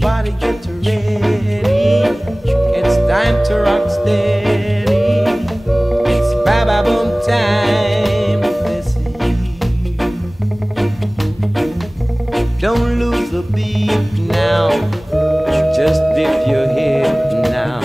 body get ready. It's time to rock steady. It's Baba Boom time this. Don't lose the beat now. Just dip your head now.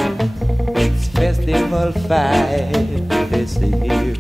It's festival five, this year.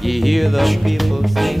You hear the people sing.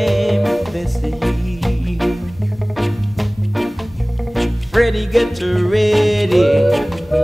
Freddie, get ready,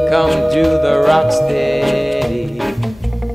come to the rock steady.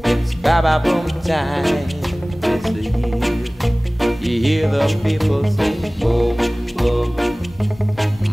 It's baba boom time this year. You hear the people sing boom, boom,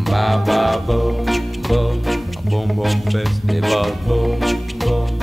ba ba boom, boom, boom boom festival boom, boom,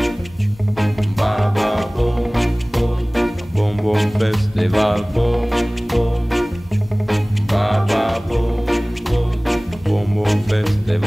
ba ba boom, boom, boom boom festival boom.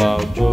love.